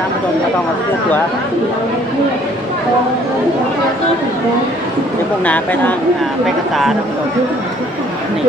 ท่านผู้ชมก็ต้องมาซื้อตั๋วเดี๋ยวพวกนาไปทางอ่าไปกระตาท่านผู้ชมนี่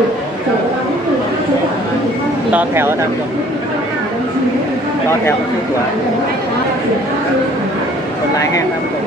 ต่อแถวท่านผู้ชมต่อแถวมาซื้อตั๋วคนลายแห้งท่านผู้ชม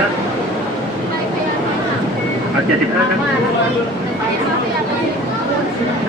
ครับเอาเจ็ดสิบห้าครับ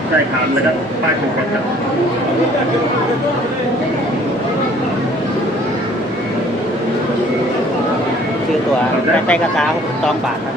ใช่ครับนะครับป้ายถูกกฎครับ ซื้อตั๋ว ไปไปกระสาสองบาทครับ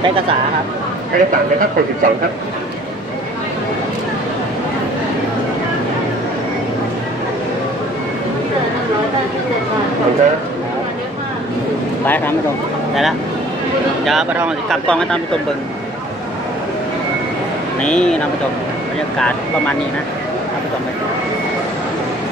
ไปกระสาครับให้กระต่างนะครับคนสิบสองครับขอบคุณครับไปครับท่านผู้ชมได้ละเดี๋ยวปลาทองสิกลับกล้องให้ท่านผู้ชมเบิ่งนี่ท่านผู้ชมบรรยากาศประมาณนี้นะท่านผู้ชมไป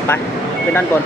ไปขึ้นด้านบน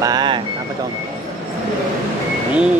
ไปท่านผู้ชมนี่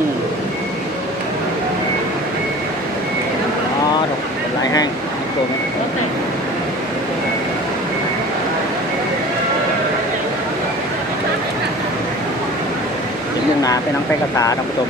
อ๋อถูกเป็นลายแห้งนี่ตัวนี้เป็นมุ่งหนาเป็นน้องไปกระสาท่านผู้ชม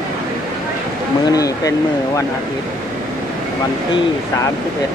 มือนี่เป็นมือวันอาทิตย์ วันที่สามสิบเอ็ด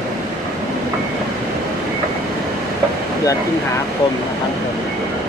เดือนสิงหาคมนะครับท่านผู้ชม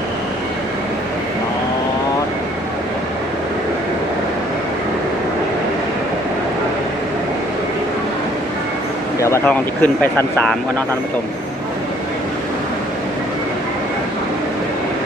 เดี๋ยวปลาทองที่ขึ้นไปชั้นสามก่อนเนาะท่านผู้ชม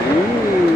อืม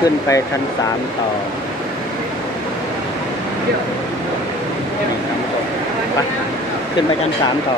ขึ้นไปชั้นสามต่อนี่ท่านผู้ชมไปขึ้นไปชั้นสามต่อ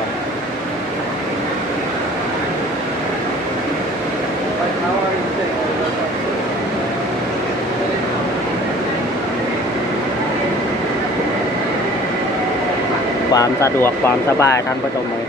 ความสะดวกความสบายท่านผู้ชมเลย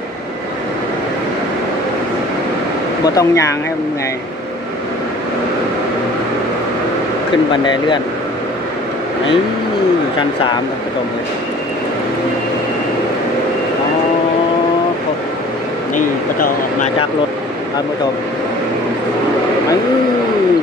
บ่ต้องยางให้มันไง ขึ้นบันไดเลื่อนนี่อยู่ชั้นสามท่านผู้ชมเลยอ๋อนี่ก็จะออกมาจากรถท่านผู้ชมไม่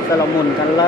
สลมุนกันเล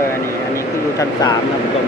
ยอันนี้อันนี้คืออยู่ชั้นสามท่านผู้ชม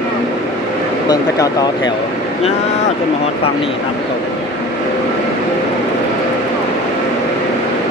เบิ่งกระจ้าต่อแถว ง้าวจนมาฮอดฟังนี่ครับผู้ชม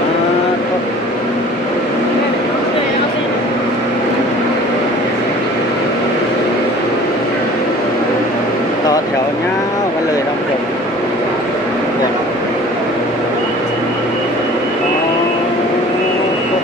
อ่าก็ต่อแถวง้าวกันเลยครับผู้ชมเนี่ยอ๋อก็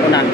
คนนั้น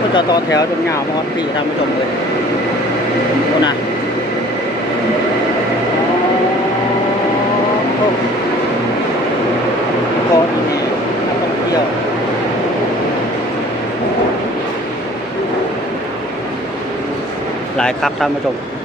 ก็จะต่อ แถวจนเหงาฮอดพี่ท่านผู้ชมเลยคนนั้นอ๋อก็นี่นักท่องเที่ยวหลายครับท่านผู้ชม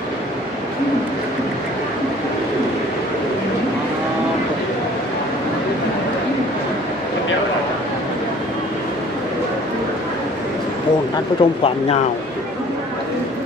อ้ท่านผู้ชมความยาว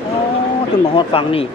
อ๋อจนมาฮอดฟังนี่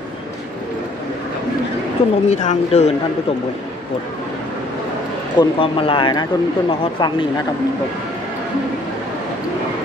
จนมันมีทางเดินท่านผู้ชมเลยกดคนความมาลายนะจนจนมาฮอดฟังนี่นะท่านผู้ชม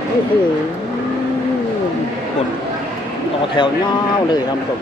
โอ้โหคนต่อแถวยาวเลยท่านผู้ชม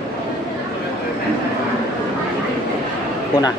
คนอะ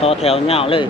ต่อแถวยาวเลย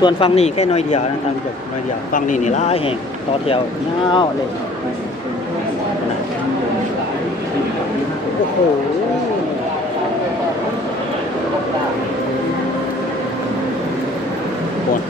ส่วนฝั่งนี้แค่น้อยเดียวนะทานผู้ชมน้อยเดียวฝั่งนี้นี่หลายแห่งต่อแถวยาวเลยโอ้โหคน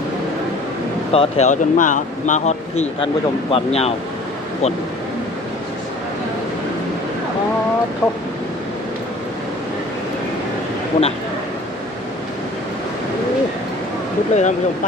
ต่อแถวจนมามาฮอตที่ท่านผู้ชมความยาวกดอ๋อโทษคุณนะ ชุดเลยท่านผู้ชมไป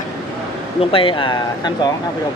ลงไปอ่าชั้นสองท่านผู้ชม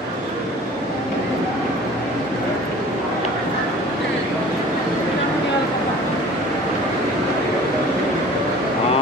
อ๋อ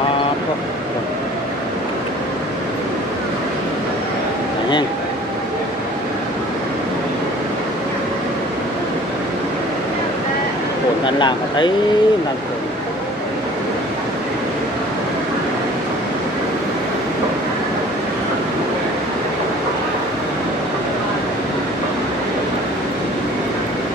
พวกแห้งโผล่ด้านล่างก็เต็มด้านบน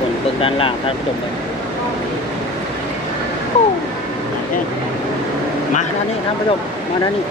บนเบื้อง ด้านล่างท่านผู้ชมเลยมาด้านนี้ท่านผู้ชมมาด้านนี้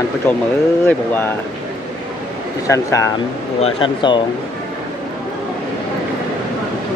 านผู้ชมเอ้ยบอกว่า ชั้นสามหรือว่าชั้นสอง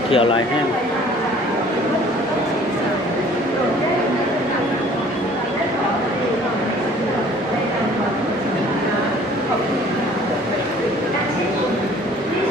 เที่ยวลายแห้ง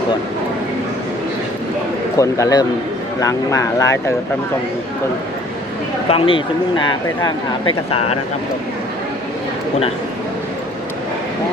คนคนก็เริ่มหลังมาลายเติบท่านผู้ชมงฟังนี่สมุ่งนาไปทางหาไปกระสานะท่านผู้ชมคุณน่ะ น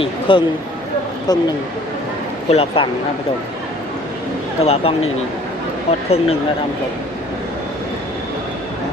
ี่เครื่องเครื่องหนึ่งคนละฝั่งท่านผู้ชมแต่ว่าฝั่งนี้นี่พอดเครื่องหนึ่งแล้วท่านผู้ชมอ๋อ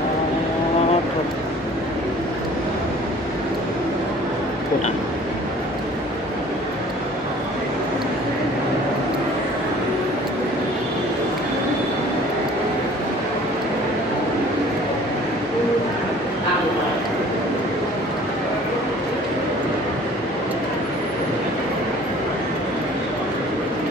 คุณอะ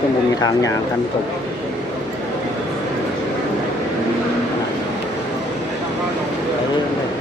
เป็นมุมมีทางยางท่านผู้ชมไปเรื่อยๆ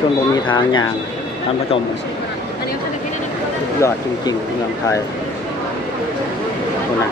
จนมีทางยางท่านผู้ชมยอดจริงๆเมืองไทยคุณนะ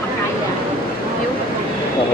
โอ้โห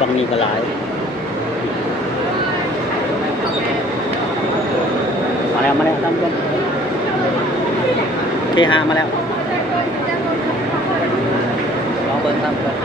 ฝั่งนี้ ก็หลายมาแล้วมาแล้วตั้มต้มเคหามาแล้วลองเบิ้งท่านผู้ชม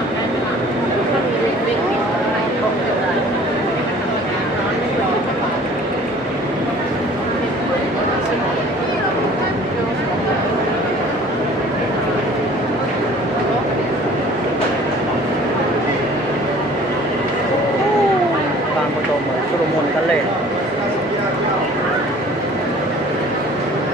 ท่านผู้ชมเหมือนชุลมุนกันเลย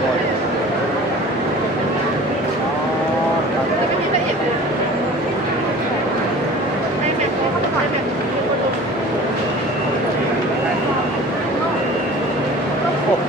โอ้ยอ๋อครับโอ้โห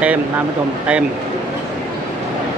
เต็มน้ำผู้ชมเต็ม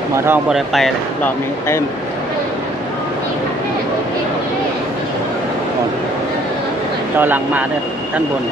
หมอทองบริไปเลยรอบนี้เต็มโอ้จอหลังมาเนี่ยท่านบน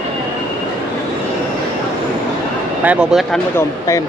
ไปบอเบิร์ดท่านผู้ชมเต็ม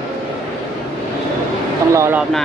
ต้องรอรอบหน้า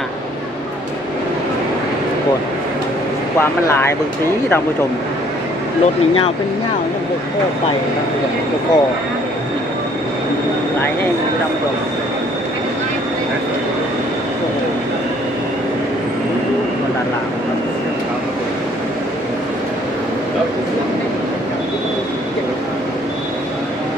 โอ้ยความมันหลายบึงสีท่านผู้ชมรถนี่เงาเป็นเงาเนี่ยบกโคไปท่านผู้ชมบโคหลายแห้งท่านผู้ชม โอ้โหมันด้านล่างครับ ท่านผู้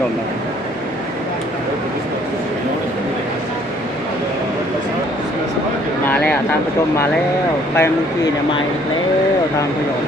ชมนะ มาแล้วท่านผู้ชมมาแล้วไปเมื่อกี้เนี่ยมาอีกแล้วท่านผู้ชม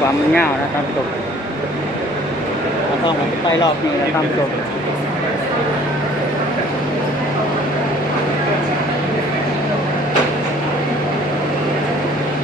ความเงาวนะท่านผู้ชมเราต้องไปรอบนี้นะท่านผู้ชม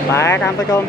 ไปท่านผู้ชม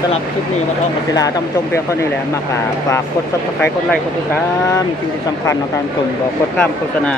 สำหรับคลิปนี้มาท่องกับศิลาท่านผู้ชมเพียงเท่านี้แหละมากราบฝากกดซับสไครต์กดไลค์กดติดตามสิ่งที่สำคัญของท่านผู้ชมบอกกดข้ามโฆษณา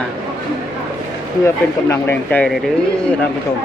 เพื่อเป็นกำลังแรงใจเลยเด้อท่านผู้ชม